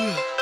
Mm.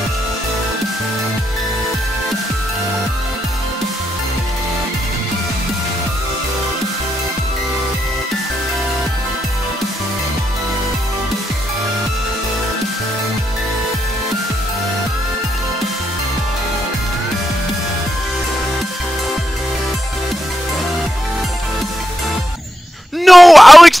No, Alex